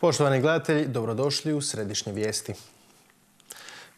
Poštovani gledatelji, dobrodošli u Središnje vijesti.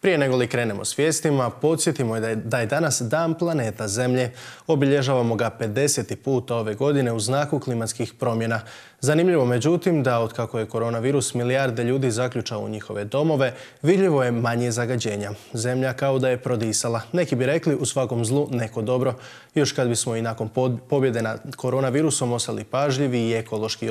Prije nego li krenemo s vijestima, podsjetimo da je danas Dan planeta Zemlje. Obilježavamo ga 50. put ove godine u znaku klimatskih promjena. Zanimljivo međutim da od kako je koronavirus milijarde ljudi zaključao u njihove domove, vidljivo je manje zagađenja. Zemlja kao da je prodisala. Neki bi rekli u svakom zlu neko dobro. Još kad bismo i nakon pobjede nad koronavirusom ostali pažljivi i ekološki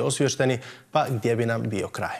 osvješteni, pa gdje bi nam bio kraj.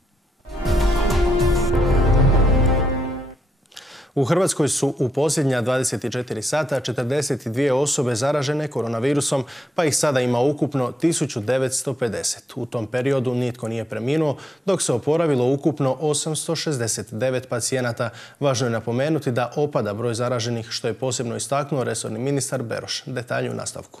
U Hrvatskoj su u posljednja 24 sata 42 osobe zaražene koronavirusom, pa ih sada ima ukupno 1950. U tom periodu nitko nije preminuo, dok se oporavilo ukupno 869 pacijenata. Važno je napomenuti da opada broj zaraženih, što je posebno istaknuo resorni ministar Beroš. Detalji u nastavku.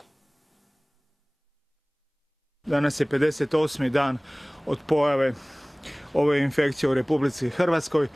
Danas je 58. dan od pojave ove infekcije u Republici Hrvatskoj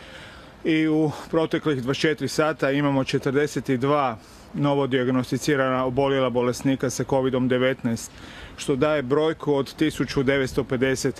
i u proteklih 24 sata imamo 42 novo dijagnosticirana oboljela bolesnika sa COVID-19, što daje brojku od 1950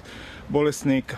bolesnika.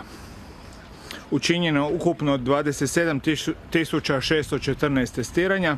Učinjeno ukupno 27.614 testiranja,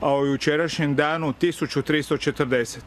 a u jučerašnjem danu 1340.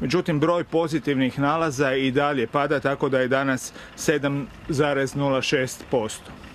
Međutim, broj pozitivnih nalaza i dalje pada, tako da je danas 7,06%.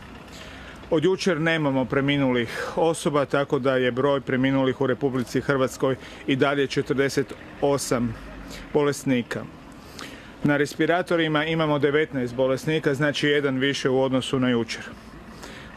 Od jučer nemamo preminulih osoba, tako da je broj preminulih u Republici Hrvatskoj i dalje 48 bolesnika. Na respiratorima imamo 19 bolesnika, znači jedan više u odnosu na jučer.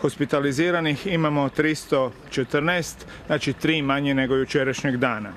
Hospitaliziranih imamo 314, znači tri manje nego jučerašnjeg dana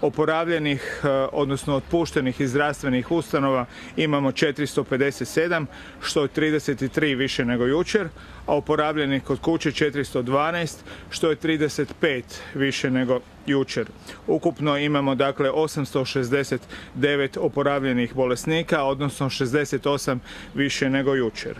oporavljenih, e, odnosno otpuštenih iz zdravstvenih ustanova imamo 457, što je 33 više nego jučer, a oporavljenih kod kuće 412, što je 35 više nego jučer. Ukupno imamo dakle 869 oporavljenih bolesnika, odnosno 68 više nego jučer.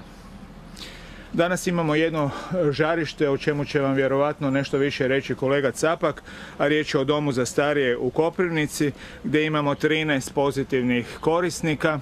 Danas imamo jedno žarište o čemu će vam vjerovatno nešto više reći kolega Capak, a riječ je o domu za starije u Koprivnici gdje imamo 13 pozitivnih korisnika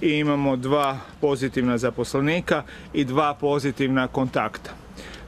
i imamo dva pozitivna zaposlenika i dva pozitivna kontakta.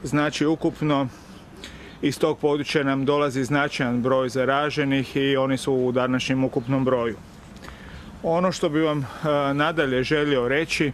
Znači ukupno iz tog područja nam dolazi značajan broj zaraženih i oni su u današnjem ukupnom broju. Ono što bi vam nadalje želio reći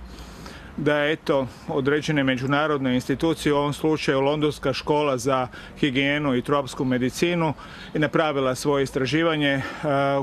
da eto određene međunarodne institucije, u ovom slučaju Londonska škola za higijenu i tropsku medicinu je napravila svoje istraživanje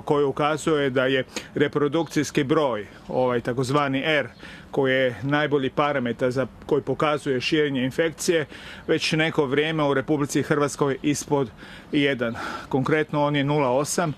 koje ukazuje da je reprodukcijski broj, ovaj takozvani R, koji je najbolji parametar za koji pokazuje širenje infekcije, već neko vrijeme u Republici Hrvatskoj ispod 1. Konkretno on je 0,8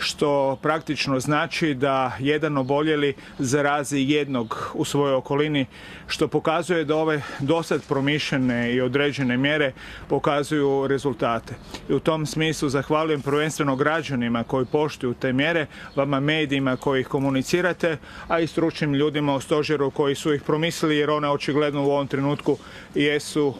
što praktično znači da jedan oboljeli zarazi jednog u svojoj okolini, što pokazuje da ove dosad promišljene i određene mjere pokazuju rezultate. I u tom smislu zahvaljujem prvenstveno građanima koji poštuju te mjere, vama medijima koji ih komunicirate, a i stručnim ljudima u stožeru koji su ih promislili jer one očigledno u ovom trenutku jesu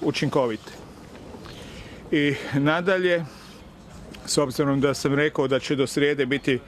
učinkovite. I nadalje, s obzirom da sam rekao da će do srijede biti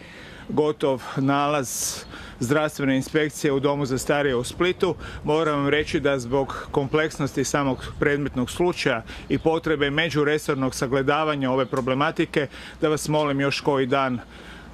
gotov nalaz zdravstvene inspekcije u Domu za starije u Splitu. Moram vam reći da zbog kompleksnosti samog predmetnog slučaja i potrebe međuresornog sagledavanja ove problematike, da vas molim još koji dan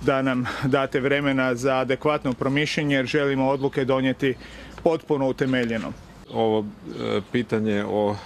da nam date vremena za adekvatno promišljenje jer želimo odluke donijeti potpuno utemeljeno. Ovo e, pitanje o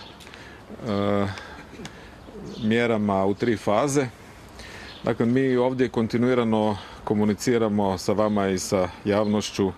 e, mjerama u tri faze Dakle, mi ovdje kontinuirano komuniciramo sa vama i sa javnošću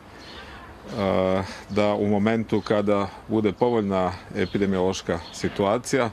da u momentu kada bude povoljna epidemiološka situacija,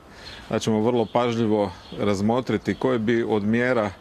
da ćemo vrlo pažljivo razmotriti koje bi od mjera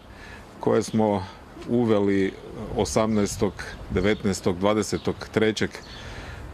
koje smo uveli 18., 19., 20.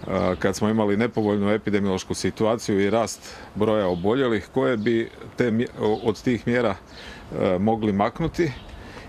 3. kad smo imali nepovoljnu epidemiološku situaciju i rast broja oboljelih, koje bi te, od tih mjera E, mogli maknuti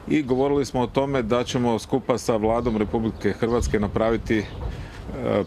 i govorili smo o tome da ćemo skupa sa vladom Republike Hrvatske napraviti e,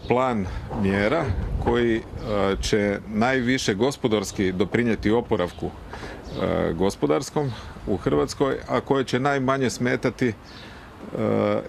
plan mjera koji e, će najviše gospodarski doprinijeti oporavku gospodarskom u Hrvatskoj, a koje će najmanje smetati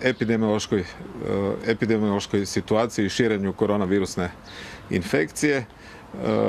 epidemiološkoj, epidemiološkoj situaciji i širenju koronavirusne infekcije.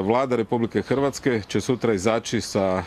Vlada Republike Hrvatske će sutra izaći sa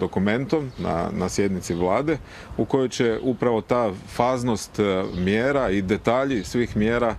dokumentom na, na sjednici vlade u kojoj će upravo ta faznost mjera i detalji svih mjera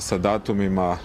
sa datumima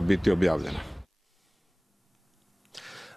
biti objavljena.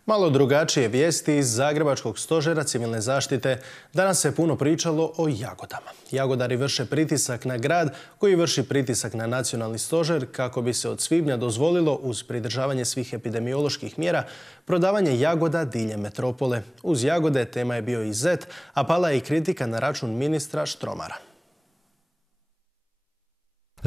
Malo drugačije vijesti iz Zagrebačkog stožera civilne zaštite. Danas se puno pričalo o jagodama. Jagodari vrše pritisak na grad koji vrši pritisak na nacionalni stožer kako bi se od svibnja dozvolilo uz pridržavanje svih epidemioloških mjera prodavanje jagoda diljem metropole. Uz jagode tema je bio i zet, a pala je i kritika na račun ministra Štromara.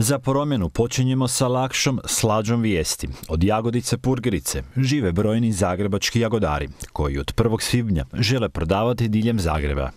Za promjenu počinjemo sa lakšom, slađom vijesti. Od Jagodice Purgerice žive brojni zagrebački jagodari, koji od 1. svibnja žele prodavati diljem Zagreba.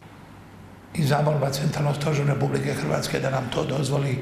I zamolba Centralnog stožu Republike Hrvatske da nam to dozvoli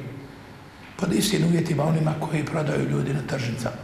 pod istim uvjetima onima koji prodaju ljudi na tržnicama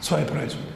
svoje proizvode.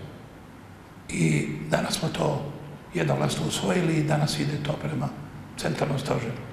I danas smo to jednoglasno usvojili i danas ide to prema Centralnom stožeru.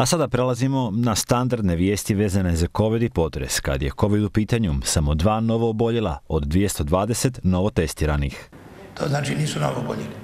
A sada prelazimo na standardne vijesti vezane za COVID i potres, kad je COVID u pitanju samo dva novo oboljela od 220 novo testiranih. To znači nisu novo oboljeli.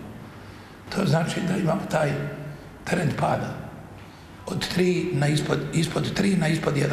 To znači da imamo taj trend pada od 3 na ispod, ispod 3 na ispod 1%.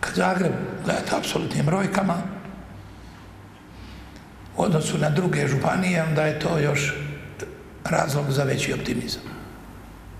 Kad Zagreb gledate apsolutnim brojkama, u odnosu na druge županije, onda je to još razlog za veći optimizam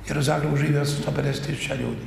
jer u Zagrebu živi 850 tisuća ljudi.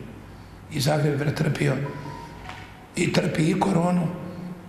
I Zagreb je pretrpio i trpi i koronu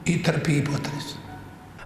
i trpi i potres.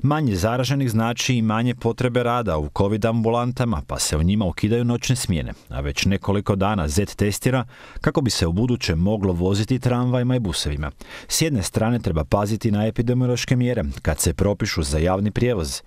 Manje zaraženih znači i manje potrebe rada u COVID ambulantama, pa se u njima ukidaju noćne smjene, a već nekoliko dana Z testira kako bi se u buduće moglo voziti tramvajima i busevima. S jedne strane treba paziti na epidemiološke mjere kad se propišu za javni prijevoz,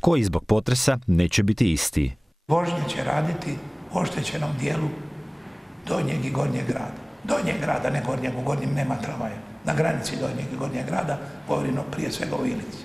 koji zbog potresa neće biti isti. Vožnje će raditi oštećenom dijelu donjeg i gornjeg grada. Donjeg grada, ne gornjeg, u gornjem nema tramvaja. Na granici donjeg i gornjeg grada, govorimo prije svega u Ilici.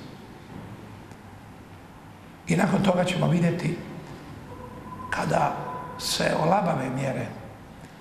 I nakon toga ćemo vidjeti kada se olabave mjere,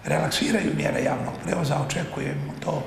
relaksiraju mjere javnog prevoza, očekujemo to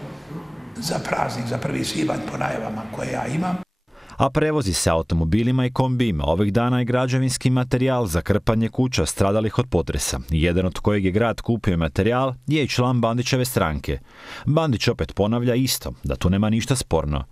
za praznik, za prvi svibanj po najavama koje ja imam a prevozi se automobilima i kombijima. Ovih dana je građevinski materijal za krpanje kuća stradalih od potresa. Jedan od kojeg je grad kupio materijal je i član Bandićeve stranke. Bandić opet ponavlja isto, da tu nema ništa sporno.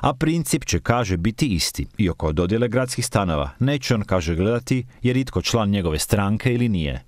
A princip će, kaže, biti isti i oko dodjele gradskih stanova. Neće on, kaže, gledati jer itko član njegove stranke ili nije.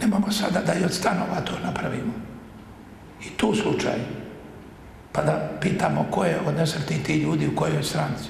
Nemamo sada da i od stanova to napravimo. I tu slučaj pa da pitamo ko je od nesretnih ti ljudi u kojoj stranci.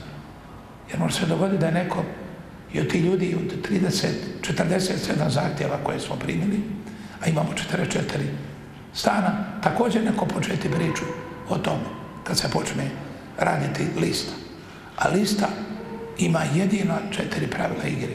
Jer može se dogoditi da je neko i od tih ljudi od 30, 47 zahtjeva koje smo primili, a imamo 44 stana, također neko početi priču o tome kad se počne raditi lista. A lista ima jedina četiri pravila igre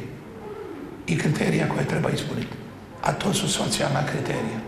i kriterija koje treba ispuniti. A to su socijalna kriterija.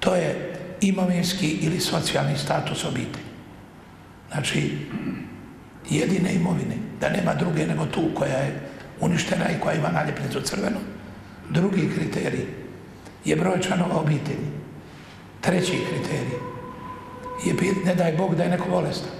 To je imovinski ili socijalni status obitelji. Znači, jedine imovine, da nema druge nego tu koja je uništena i koja ima naljepnicu crveno. Drugi kriterij je broj članova obitelji. Treći kriterij je ne daj Bog da je neko bolestan.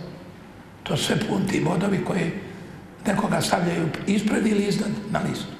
To sve punti bodovi koji nekoga stavljaju ispred ili iznad na listu.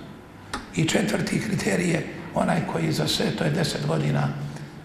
I četvrti kriterij je onaj koji za sve, to je deset godina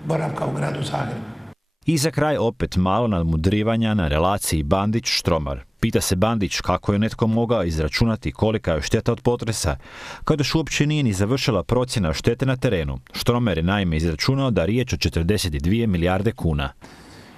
boravka u gradu Zagrebu. I za kraj opet malo nadmudrivanja na relaciji Bandić-Štromar. Pita se Bandić kako je netko mogao izračunati kolika je šteta od potresa, kad još uopće nije ni završila procjena štete na terenu. Štromer je naime izračunao da riječ o 42 milijarde kuna.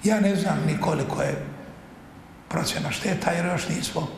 Ja ne znam ni koliko je procjena šteta jer još nismo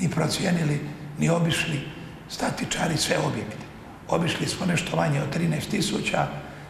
ni procijenili, ni obišli statičari sve objekte. Obišli smo nešto manje od 13 tisuća,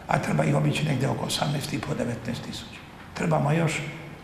a treba ih obići negdje oko 18,5 19 tisuća. Trebamo još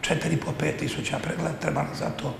4,5 5 tisuća pregleda, treba za to.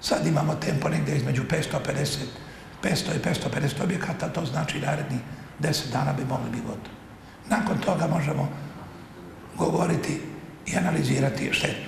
Sad imamo tempo negdje između 550, 500 i 550 objekata, to znači naredni 10 dana bi mogli biti gotovi. Nakon toga možemo govoriti i analizirati štetu.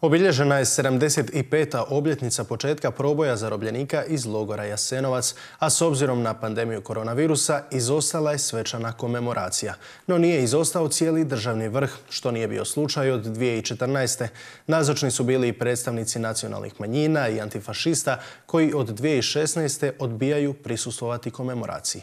Obilježena je 75. obljetnica početka proboja zarobljenika iz logora Jasenovac, a s obzirom na pandemiju koronavirusa izostala je svečana komemoracija. No nije izostao cijeli državni vrh, što nije bio slučaj od 2014. Nazočni su bili i predstavnici nacionalnih manjina i antifašista koji od 2016. odbijaju prisustovati komemoraciji.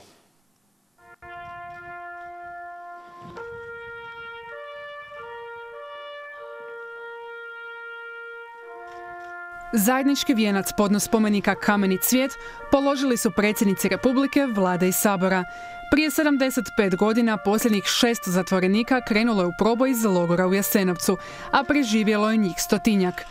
Zajednički vijenac podnos spomenika Kameni cvijet položili su predsjednici Republike, vlade i sabora. Prije 75 godina posljednjih šest zatvorenika krenulo je u proboj iz logora u Jasenovcu, a preživjelo je njih stotinjak.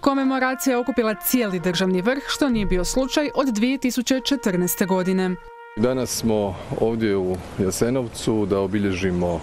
Komemoracija je okupila cijeli državni vrh, što nije bio slučaj od 2014. godine. Danas smo ovdje u Jasenovcu da obilježimo e,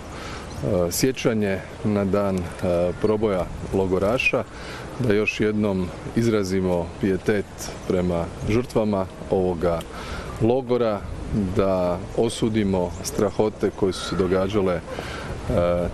sjećanje na dan e, proboja logoraša da još jednom izrazimo pijetet prema žrtvama ovoga logora, da osudimo strahote koje su se događale e,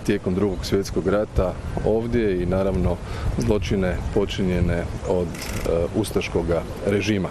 tijekom drugog svjetskog rata ovdje i naravno zločine počinjene od e, ustaškoga režima.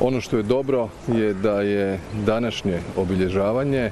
Ono što je dobro je da je današnje obilježavanje e,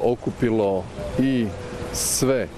okupilo i sve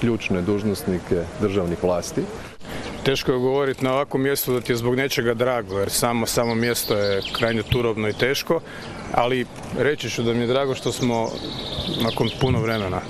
ključne dužnosnike državnih vlasti Teško je govoriti na ovakvom mjestu da ti je zbog nečega drago, jer samo, samo mjesto je krajnje turobno i teško, ali reći ću da mi je drago što smo nakon puno vremena,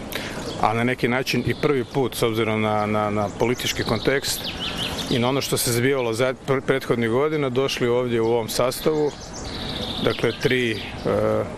a na neki način i prvi put s obzirom na, na, na politički kontekst i na ono što se zbivalo za prethodnih godina, došli ovdje u ovom sastavu, dakle tri e,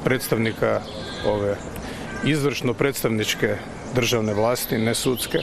predstavnika ove izvršno predstavničke državne vlasti, ne sudske,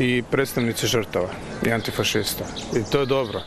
i predstavnici žrtava i antifašista. I to je dobro.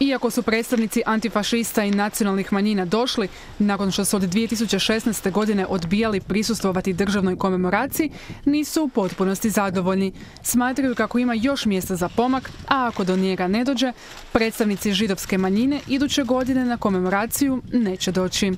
Iako su predstavnici antifašista i nacionalnih manjina došli, nakon što su od 2016. godine odbijali prisustvovati državnoj komemoraciji, nisu u potpunosti zadovoljni. Smatraju kako ima još mjesta za pomak, a ako do njega ne dođe, predstavnici židovske manjine iduće godine na komemoraciju neće doći.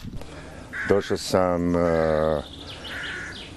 Došao sam uh,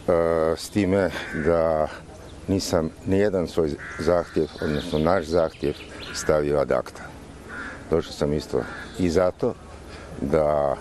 uh, s time da nisam nijedan svoj zahtjev, odnosno naš zahtjev, stavio ad akta. Došao sam isto i zato da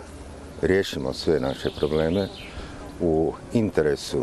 riješimo sve naše probleme u interesu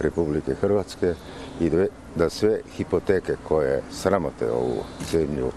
Republike Hrvatske i da sve hipoteke koje sramote ovu zemlju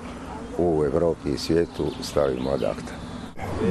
u Europi i svijetu stavimo ad akta.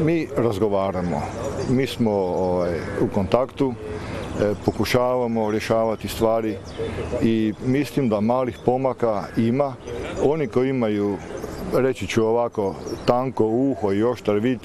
Mi razgovaramo, mi smo ovaj, u kontaktu, pokušavamo rješavati stvari i mislim da malih pomaka ima. Oni koji imaju reći ću ovako, tanko uho i oštar vid,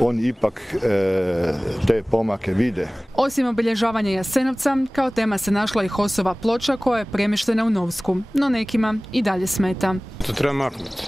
oni ipak e, te pomake vide. Osim obilježavanja Jasenovca, kao tema se našla i Hosova ploča koja je premještena u Novsku, no nekima i dalje smeta. To treba maknuti,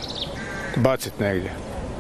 baciti negdje.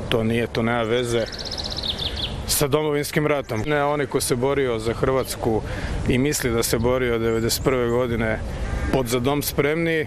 To nije, to nema veze sa domovinskim ratom. Ne onaj ko se borio za Hrvatsku i misli da se borio 1991. godine pod za dom spremni,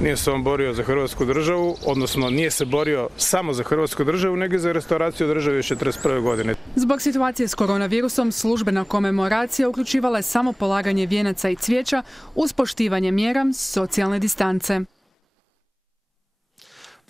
nije se on borio za Hrvatsku državu, odnosno nije se borio samo za Hrvatsku državu, nego i za restauraciju države još 1941. godine. Zbog situacije s koronavirusom, službena komemoracija uključivala je samo polaganje vijenaca i cvijeća uz poštivanje mjera socijalne distance.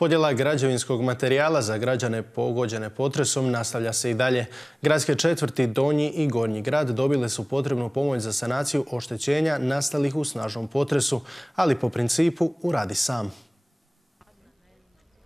Podjela građevinskog materijala za građane pogođene potresom nastavlja se i dalje. Gradske četvrti Donji i Gornji grad dobile su potrebnu pomoć za sanaciju oštećenja nastalih u snažnom potresu, ali po principu uradi sam.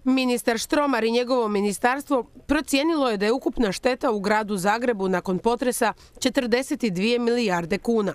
Ministar Štromar i njegovo ministarstvo procijenilo je da je ukupna šteta u gradu Zagrebu nakon potresa 42 milijarde kuna.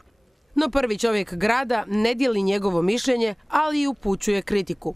No prvi čovjek grada ne dijeli njegovo mišljenje, ali i upućuje kritiku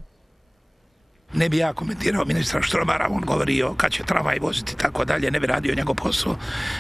ne bi ja komentirao ministra Štromara, on govorio kad će travaj voziti tako dalje, ne bi radio njegov posao,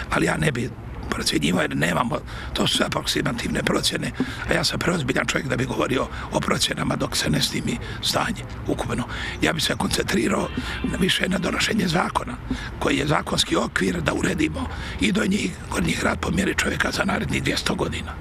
ali ja ne bi procjenjivao jer nemamo, to su aproksimativne procjene, a ja sam preozbiljan čovjek da bi govorio o procjenama dok se ne snimi stanje ukupno. Ja bi se koncentrirao na više na donošenje zakona, koji je zakonski okvir da uredimo i do njih, gornjih grad po mjeri čovjeka za narednih 200 godina.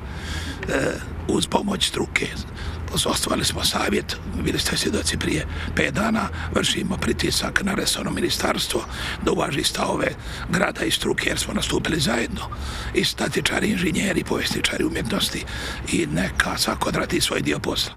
E, uz pomoć struke, osnovali smo savjet, bili ste svjedoci prije pet dana, vršimo pritisak na resorno ministarstvo da uvaži stavove grada i struke jer smo nastupili zajedno i statičari, inženjeri, povjesničari umjetnosti i neka svako odrati svoj dio posla.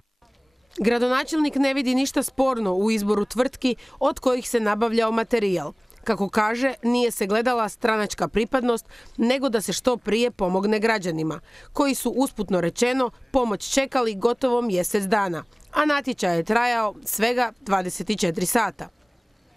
Gradonačelnik ne vidi ništa sporno u izboru tvrtki od kojih se nabavljao materijal. Kako kaže, nije se gledala stranačka pripadnost, nego da se što prije pomogne građanima, koji su usputno rečeno pomoć čekali gotovo mjesec dana, a natječaj je trajao svega 24 sata.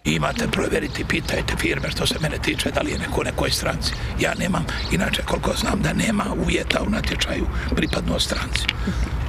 Imate provjeriti, pitajte firme što se mene tiče, da li je neko u nekoj stranci. Ja nemam, inače koliko znam da nema uvjeta u natječaju pripadnost stranci.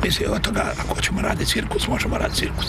Mislim, od toga, ako ćemo raditi cirkus, možemo raditi cirkus.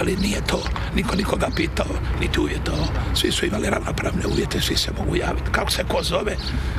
Ali nije to, niko nikoga pitao, niti uvjetao. Svi su imali ravnopravne uvjete, svi se mogu javiti. Kako se ko zove,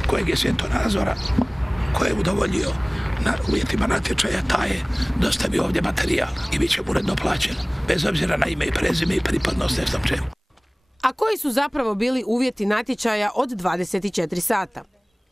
kojeg je svjetonazora, ko je udovoljio na uvjetima natječaja, taj je dostavio ovdje materijal i bit će uredno plaćen. Bez obzira na ime i prezime i pripadnost, ne znam čemu. A koji su zapravo bili uvjeti natječaja od 24 sata?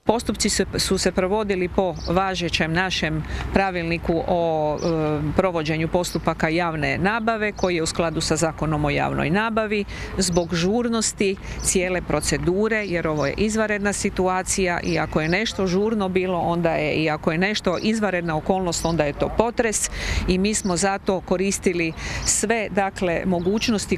Postupci su se provodili po važećem našem pravilniku o e, provođenju postupaka javne nabave koji je u skladu sa zakonom o javnoj nabavi zbog žurnosti cijele procedure jer ovo je izvanredna situacija i ako je nešto žurno bilo onda je i ako je nešto izvanredna okolnost onda je to potres. I mi smo zato koristili sve dakle mogućnosti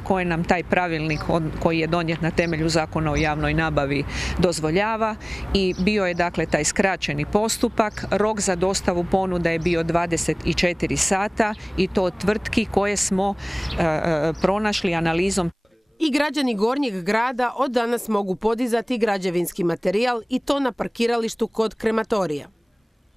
koje nam taj pravilnik koji je donijet na temelju zakona o javnoj nabavi dozvoljava i bio je dakle taj skraćeni postupak, rok za dostavu ponuda je bio 24 sata i to tvrtki koje smo e, e, pronašli analizom i građani Gornjeg grada od danas mogu podizati građevinski materijal i to na parkiralištu kod krematorija.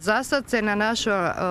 Za sad se na našu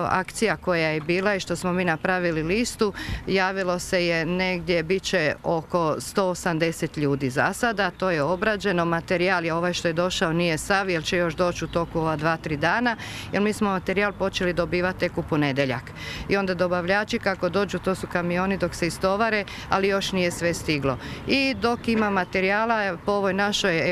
akcija koja je bila i što smo mi napravili listu, javilo se je negdje, bit će oko 180 ljudi za sada, to je obrađeno, materijal je ovaj što je došao nije sav, jer će još doći u toku ova dva, tri dana, jer mi smo materijal počeli dobivati tek u ponedeljak. I onda dobavljači kako dođu, to su kamioni dok se istovare, ali još nije sve stiglo. I dok ima materijala po ovoj našoj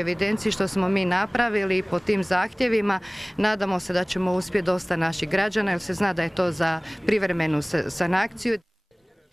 evidenciji što smo mi napravili po tim zahtjevima, nadamo se da ćemo uspjeti dosta naših građana jer se zna da je to za privremenu sanakciju.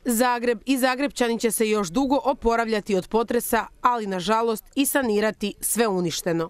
Zagreb i Zagrebčani će se još dugo oporavljati od potresa, ali nažalost i sanirati sve uništeno.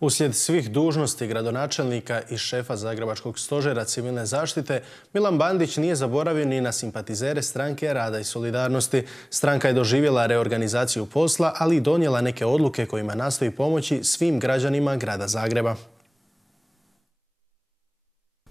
Uslijed svih dužnosti gradonačelnika i šefa Zagrebačkog stožera civilne zaštite, Milan Bandić nije zaboravio ni na simpatizere stranke Rada i Solidarnosti. Stranka je doživjela reorganizaciju posla, ali i donijela neke odluke kojima nastoji pomoći svim građanima grada Zagreba.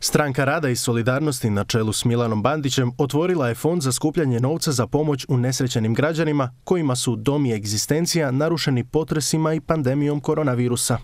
Stranka rada i solidarnosti na čelu s Milanom Bandićem otvorila je fond za skupljanje novca za pomoć unesrećenim građanima kojima su dom i egzistencija narušeni potresima i pandemijom koronavirusa.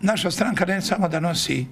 Naša stranka ne samo da nosi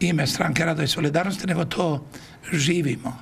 ime stranke rada i solidarnosti, nego to živimo.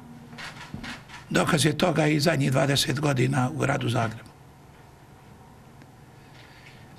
Dokaz je toga i zadnjih 20 godina u gradu Zagrebu.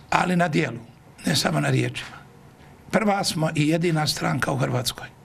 Ali na dijelu, ne samo na riječima. Prva smo i jedina stranka u Hrvatskoj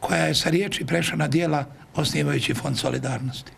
koja je sa riječi prešla na dijela osnivajući fond solidarnosti.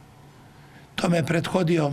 To me je prethodio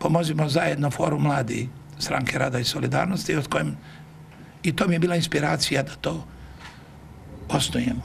Pomozimo zajedno forum mladi stranke rada i solidarnosti od kojem i to mi je bila inspiracija da to osnujemo.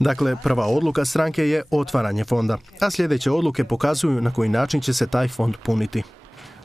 Dakle, prva odluka stranke je otvaranje fonda, a sljedeće odluke pokazuju na koji način će se taj fond puniti.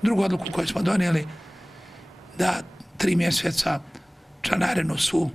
Drugu odluku koju smo donijeli da tri mjeseca članarinu su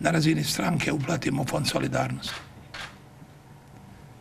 na razini stranke uplatimo fond solidarnosti.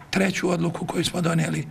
Treću odluku koju smo donijeli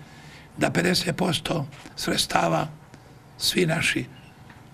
da 50% sredstava svi naši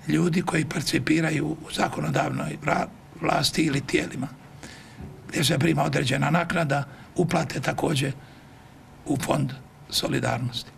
ljudi koji participiraju u zakonodavnoj vlasti ili tijelima gdje se prima određena naknada uplate također u fond solidarnosti.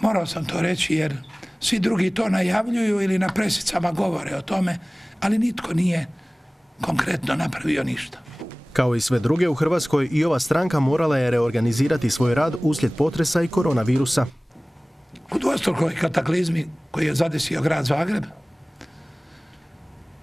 Morao sam to reći jer svi drugi to najavljuju ili na presicama govore o tome ali nitko nije konkretno napravio ništa. Kao i sve druge u Hrvatskoj i ova stranka morala je reorganizirati svoj rad uslijed potresa i koronavirusa. U dvostrukoj kataklizmi koji je zadesio grad Zagreb,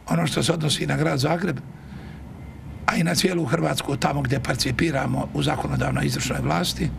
ono što se odnosi na grad Zagreb, a i na cijelu Hrvatsku tamo gdje participiramo u zakonodavnoj izvršnoj vlasti,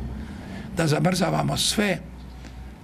da zamrzavamo sve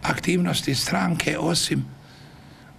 aktivnosti stranke osim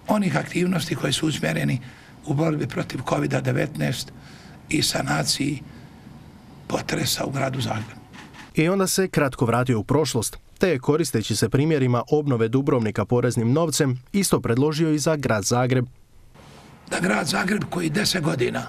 onih aktivnosti koje su usmjereni u borbi protiv COVID-19 i sanaciji potresa u gradu Zagrebu. I onda se kratko vratio u prošlost, te je koristeći se primjerima obnove Dubrovnika poreznim novcem, isto predložio i za grad Zagreb. Da grad Zagreb koji deset godina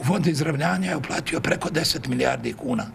u fond izravnjanja je uplatio preko 10 milijardi kuna.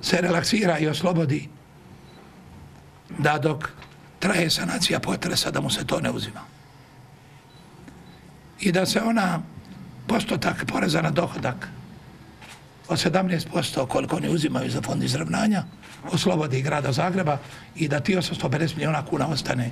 Se relaksira i oslobodi da dok traje sanacija potresa da mu se to ne uzima. I da se ona postotak poreza na dohodak od 17% koliko oni uzimaju za fond izravnanja oslobodi grada Zagreba i da ti 850 milijuna kuna ostane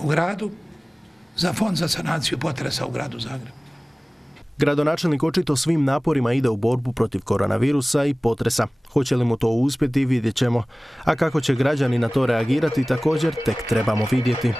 u gradu za fond za sanaciju potresa u gradu Zagrebu. Gradonačelnik očito svim naporima ide u borbu protiv koronavirusa i potresa. Hoće li mu to uspjeti vidjet ćemo. A kako će građani na to reagirati također tek trebamo vidjeti.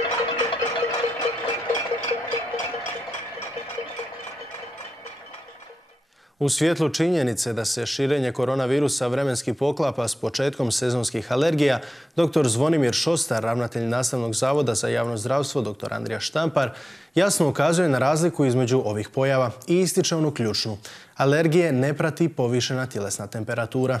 U svjetlu činjenice da se širenje koronavirusa vremenski poklapa s početkom sezonskih alergija, dr. Zvonimir Šostar, ravnatelj Nastavnog zavoda za javno zdravstvo, dr. Andrija Štampar, jasno ukazuje na razliku između ovih pojava i ističe onu ključnu. Alergije ne prati povišena tjelesna temperatura.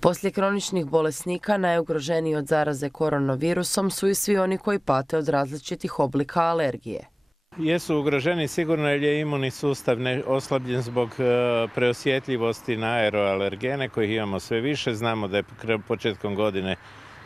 Poslije kroničnih bolesnika najugroženiji od zaraze koronavirusom su i svi oni koji pate od različitih oblika alergije. Jesu ugroženi sigurno jer je imunni sustav oslabljen zbog e, preosjetljivosti na aeroalergene kojih imamo sve više. Znamo da je početkom godine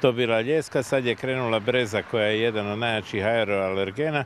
to bila ljeska, sad je krenula breza koja je jedan od najjačih aeroalergena.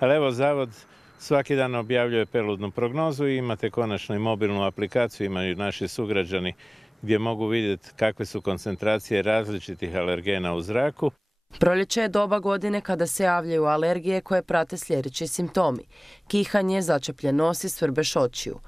Ali evo Zavod svaki dan objavljuje peludnu prognozu i imate konačno i mobilnu aplikaciju, imaju naši sugrađani gdje mogu vidjeti kakve su koncentracije različitih alergena u zraku. Proljeće je doba godine kada se javljaju alergije koje prate sljedeći simptomi. Kihanje, začepljen nos i svrbeš očiju.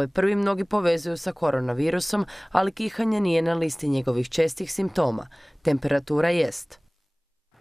Je prvi mnogi povezuju sa koronavirusom, ali kihanje nije na listi njegovih čestih simptoma. Temperatura jest.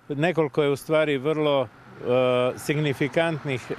Nekoliko je u stvari vrlo uh, signifikantnih uh,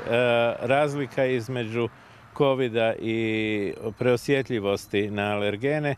razlika između covid i preosjetljivosti na alergene.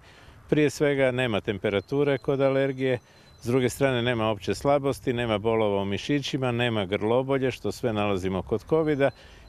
Prije svega nema temperature kod alergije, s druge strane nema opće slabosti, nema bolova u mišićima, nema grlobolje, što sve nalazimo kod covid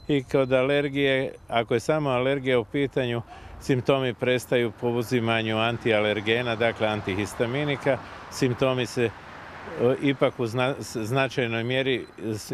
i kod alergije, ako je samo alergija u pitanju, simptomi prestaju po uzimanju antialergena, dakle antihistaminika, simptomi se e, ipak u značajnoj mjeri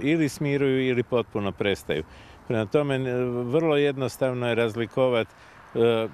ili smiruju ili potpuno prestaju. Prema tome, vrlo jednostavno je razlikovati e, e,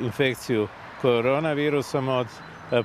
infekciju koronavirusom od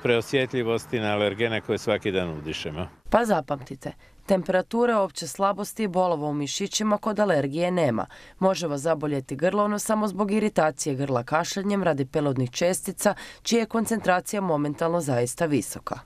preosjetljivosti na alergene koje svaki dan udišemo. Pa zapamtite, temperature opće slabosti i bolova u mišićima kod alergije nema. Može vas zaboljeti grlo, no samo zbog iritacije grla kašljanjem radi pelodnih čestica, čija je koncentracija momentalno zaista visoka.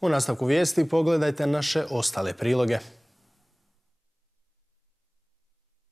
U nastavku vijesti pogledajte naše ostale priloge.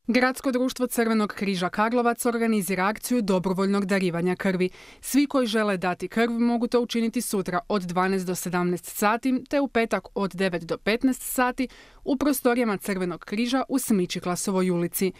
Gradsko društvo Crvenog križa Karlovac organizira akciju dobrovoljnog darivanja krvi. Svi koji žele dati krv mogu to učiniti sutra od 12 do 17 sati te u petak od 9 do 15 sati u prostorijama Crvenog križa u Smičiklasovoj ulici.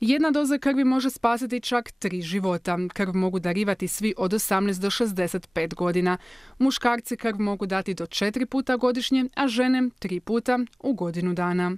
Jedna doza krvi može spasiti čak tri života. Krv mogu darivati svi od 18 do 65 godina. Muškarci krv mogu dati do četiri puta godišnje, a žene tri puta u godinu dana.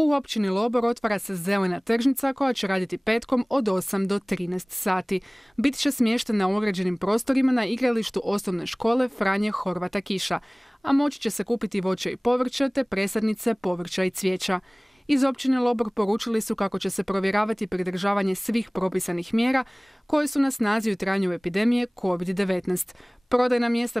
U općini Lobor otvara se zelena tržnica koja će raditi petkom od 8 do 13 sati. Bit će smještena u uređenim prostorima na igralištu osnovne škole Franje Horvata Kiša, a moći će se kupiti voće i povrće te presadnice, povrća i cvijeća. Iz općine Lobor poručili su kako će se provjeravati pridržavanje svih propisanih mjera koje su na snazi u trajanju epidemije COVID-19. Prodajna mjesta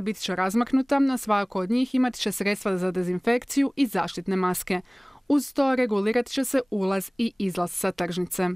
bit će razmaknuta, na svako od njih imat će sredstva za dezinfekciju i zaštitne maske. Uz to regulirat će se ulaz i izlaz sa tržnice.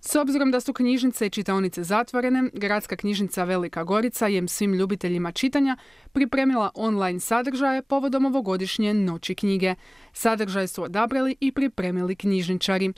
S obzirom da su knjižnice i čitaonice zatvorene, Gradska knjižnica Velika Gorica je svim ljubiteljima čitanja pripremila online sadržaje povodom ovogodišnje Noći knjige. Sadržaje su odabrali i pripremili knjižničari.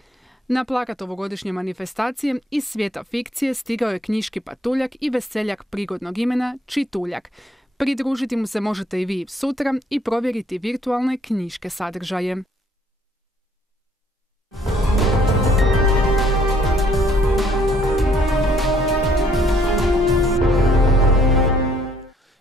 Na plakat ovogodišnje manifestacije iz svijeta fikcije stigao je knjiški patuljak i veseljak prigodnog imena Čituljak. Pridružiti mu se možete i vi sutra i provjeriti virtualne knjiške sadržaje.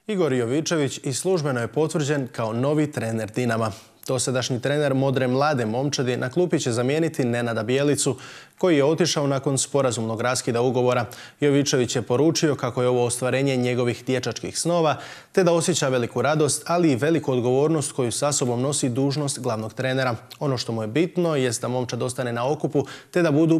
Igor Jovičević i službeno je potvrđen kao novi trener Dinama. Dosadašnji trener modre mlade momčadi na klupi će zamijeniti Nenada Bijelicu, koji je otišao nakon sporazumnog raskida ugovora. Jovičević je poručio kako je ovo ostvarenje njegovih dječačkih snova, te da osjeća veliku radost, ali i veliku odgovornost koju sa sobom nosi dužnost glavnog trenera. Ono što mu je bitno jest da momčad ostane na okupu, te da budu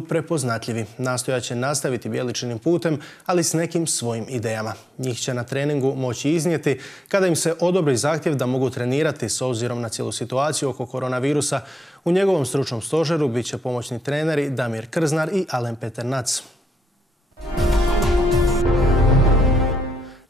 prepoznatljivi. Nastoja će nastaviti bijeličinim putem, ali s nekim svojim idejama. Njih će na treningu moći iznijeti kada im se odobri zahtjev da mogu trenirati s obzirom na cijelu situaciju oko koronavirusa. U njegovom stručnom stožeru bit će pomoćni treneri Damir Krznar i Alen Peternac.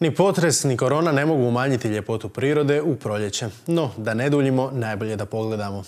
Ni potres, ni korona ne mogu umanjiti ljepotu prirode u proljeće. No, da ne duljimo, najbolje da pogledamo.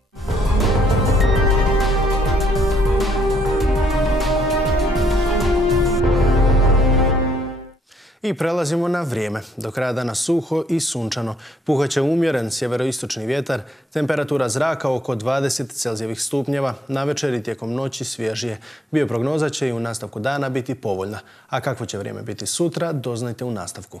I prelazimo na vrijeme. Do kraja dana suho i sunčano. Puhaće umjeren sjeveroistočni vjetar, temperatura zraka oko 20 Celzijevih stupnjeva, na večer i tijekom noći svježije. Bioprognoza će i u nastavku dana biti povoljna. A kakvo će vrijeme biti sutra, doznajte u nastavku.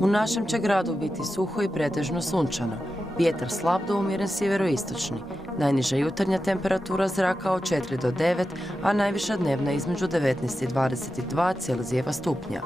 U našem će gradu biti suho i pretežno sunčano. Vjetar slab do umjeren sjeveroistočni. Najniža jutarnja temperatura zraka od 4 do 9, a najviša dnevna između 19 i 22 Celzijeva stupnja.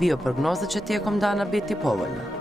Bioprognoza će tijekom dana biti povoljna.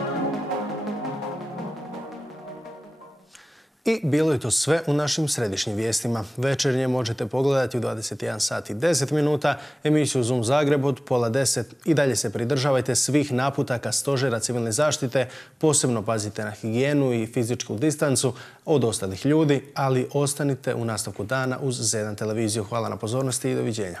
I bilo je to sve u našim središnjim vijestima. Večernje možete pogledati u 21 sati 10 minuta, emisiju Zoom Zagreb od pola 10 i dalje se pridržavajte svih naputaka stožera civilne zaštite, posebno pazite na higijenu i fizičku distancu od ostalih ljudi, ali ostanite u nastavku dana uz Z1 televiziju. Hvala na pozornosti i doviđenja.